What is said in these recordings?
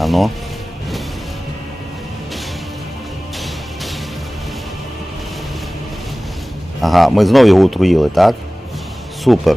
Ану. Ага, ми знову його отруїли, так? Супер.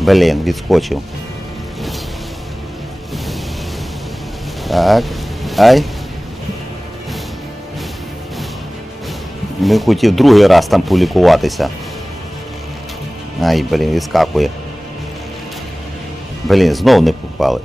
Блін, відскочив. Так. Ай. Ми хотів другий раз там полікуватися. Ай, блін, відскакує. Блін, знов не попали.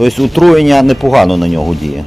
Тобто отруєння непогано на нього діє.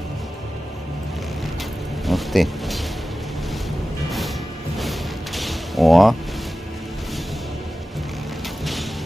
Ух ти. О.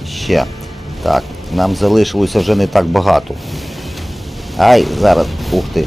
Ще. Так, нам залишилося вже не так багато. Ай, зараз, ух ти.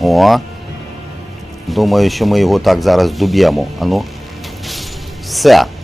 О. Думаю, що ми його так зараз доб'ємо. Ану. Все.